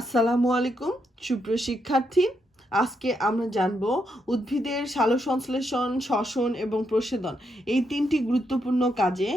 আসসালামু আলাইকুম সুপ্র শিক্ষার্থী। আজকে আমরা জানব উদ্ভিদের সালোকসংশ্লেষণ শ্বসন এবং প্রসেদন এই তিনটি গুরুত্বপূর্ণ কাজে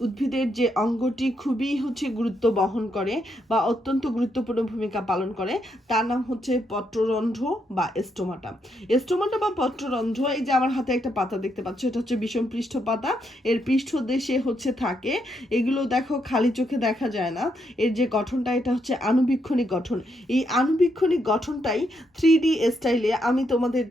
উদ্ভিদের যে অঙ্গটি খুবই হচ্ছে গুরুত্ব বহন করে বা অত্যন্ত গুরুত্বপূর্ণ ভূমিকা পালন করে, তার নাম হচ্ছে পত্ররন্ধ্র বা এস্টোমাটা এস্টোমাটা বা পত্ররন্ধ্র, এই যে আমার হাতে একটা পাতা দেখতে পাচ্ছ, এটা হচ্ছে বিষম পৃষ্ঠ পাতা এর পৃষ্ঠদেশে হচ্ছে থাকে। এগুলো দেখো খালি চোখে দেখা যায় না। এর যে গঠনটা, এটা হচ্ছে আনুবীক্ষণিক গঠন। এই আনুবীক্ষণিক গঠনটাই থ্রি ডি স্টাইলে আমি তোমাদের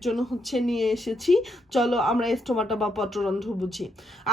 জন্য হচ্ছে নিয়ে এসেছি। চলো আমরা এস্টোমাটা বা পত্ররন্ধ্র বুঝি।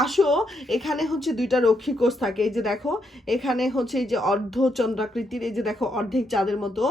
আসো, এখানে হচ্ছে দুইটা রক্ষী কোষ থাকে। এই যে দেখো, এখানে হচ্ছে এই যে অর্ধ চন্দ্রাকৃতির, এই যে দেখো অর্ধেক চাঁদের মতো।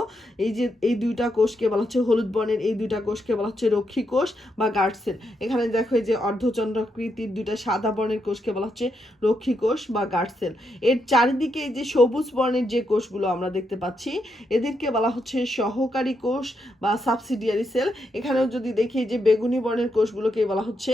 এই যে এই দুইটা কোষকে বলা হচ্ছে হলুদ বর্ণের, এই দুইটা কোষকে বলা হচ্ছে রক্ষী কোষ বা গার্ড সেল এখানে দেখো এই যে অর্ধচন্দ্রাকৃতির দুইটা সাদা বর্ণের কোষকে বলা হচ্ছে রক্ষী কোষ বা গার্ড সেল এর চারিদিকে এই যে সবুজ বর্ণের যে কোষগুলো আমরা দেখতে পাচ্ছি, এদেরকে বলা হচ্ছে সহকারী কোষ বা সাবসিডিয়ারি সেল। এখানেও যদি দেখি যে বেগুনি বর্ণের কোষগুলোকে বলা হচ্ছে,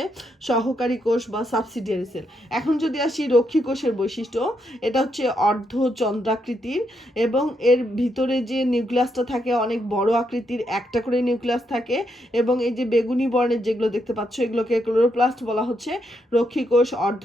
সহকারী কোষ বা সাবসিডিয়ারি সেল। এখন যদি আসি রক্ষী কোষের বৈশিষ্ট্য, এটা হচ্ছে অর্ধ চন্দ্রাকৃতির এবং এর ভিতরে যে নিউক্লিয়াসটা থাকে, অনেক বড় আকৃতির, একটা করে নিউক্লিয়াস থাকে এবং এই যে বেগুনি বর্ণের যেগুলো দেখতে পাচ্ছ, এগুলোকে ক্লোরোপ্লাস্ট বলা হচ্ছে। রক্ষী কোষ অর্ধ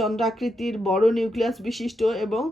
চন্দ্রাকৃতির বড় নিউক্লিয়াস বিশিষ্ট এবং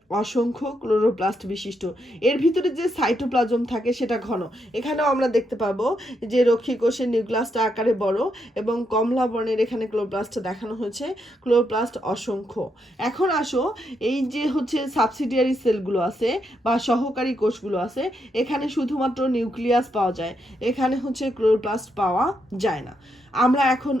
অসংখ্য ক্লোরোপ্লাস্ট বিশিষ্ট। এর ভিতরে যে সাইটোপ্লাজম থাকে সেটা ঘন। এখানেও আমরা দেখতে পাবো যে রক্ষী কোষের নিউক্লাসটা আকারে বড় এবং কমলা বর্ণের এখানে ক্লোরোপ্লাস্ট দেখানো হয়েছে। ক্লোরোপ্লাস্ট অসংখ্য। এখন আসো, এই যে হচ্ছে সাবসিডিয়ারি সেলগুলো আছে বা সহকারী কোষগুলো আছে, এখানে শুধুমাত্র নিউক্লিয়াস পাওয়া যায়। এখানে হচ্ছে ক্লোরোপ্লাস্ট পাওয়া যায় না। আমরা এখন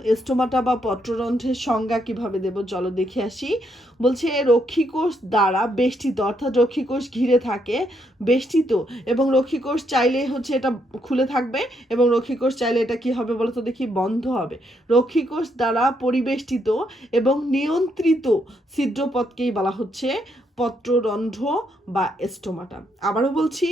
এস্টোমাটা বা পত্ররন্ধ্রের সংজ্ঞা কীভাবে দেব? চলো দেখে আসি। বলছে, রক্ষীকোষ দ্বারা বেষ্টিত, অর্থাৎ রক্ষীকোষ ঘিরে থাকে, বেষ্টিত। এবং রক্ষীকোষ চাইলে হচ্ছে এটা খুলে থাকবে এবং রক্ষীকোষ চাইলে এটা কি হবে বলো তো দেখি, বন্ধ হবে। রক্ষীকোষ দ্বারা পরিবেষ্টিত এবং নিয়ন্ত্রিত ছিদ্রপথকেই বলা হচ্ছে। পত্ররন্ধ্র বা এস্টোমাটা আবারও বলছি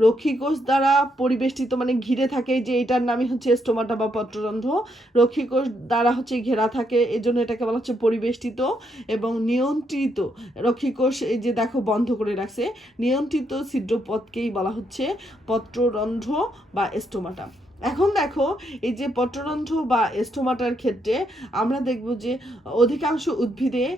রক্ষীকোষ দ্বারা পরিবেষ্টিত মানে ঘিরে থাকে যে এটার নামই হচ্ছে এস্টোমাটা বা পত্ররন্ধ্র। রক্ষীকোষ দ্বারা হচ্ছে ঘেরা থাকে এই জন্য এটাকে বলা হচ্ছে পরিবেষ্টিত এবং নিয়ন্ত্রিত। রক্ষীকোষ এই যে দেখো, বন্ধ করে রাখছে। নিয়ন্ত্রিত ছিদ্রপথকেই বলা হচ্ছে পত্ররন্ধ্র বা এস্টোমাটা এখন দেখো, এই যে পত্ররন্ধ্র বা এস্টোমাটার ক্ষেত্রে আমরা দেখব যে অধিকাংশ উদ্ভিদে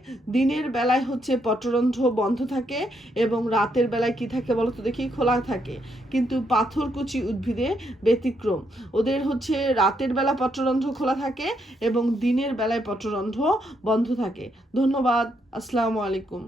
দিনের বেলায় হচ্ছে পত্ররন্ধ্র বন্ধ থাকে এবং রাতের বেলায় কি থাকে বলো তো দেখি? খোলা থাকে। কিন্তু পাথরকুচি উদ্ভিদে ব্যতিক্রম। ওদের হচ্ছে রাতের বেলা পত্ররন্ধ্র খোলা থাকে এবং দিনের বেলায় পত্ররন্ধ্র বন্ধ থাকে। ধন্যবাদ। আসসালামু আলাইকুম।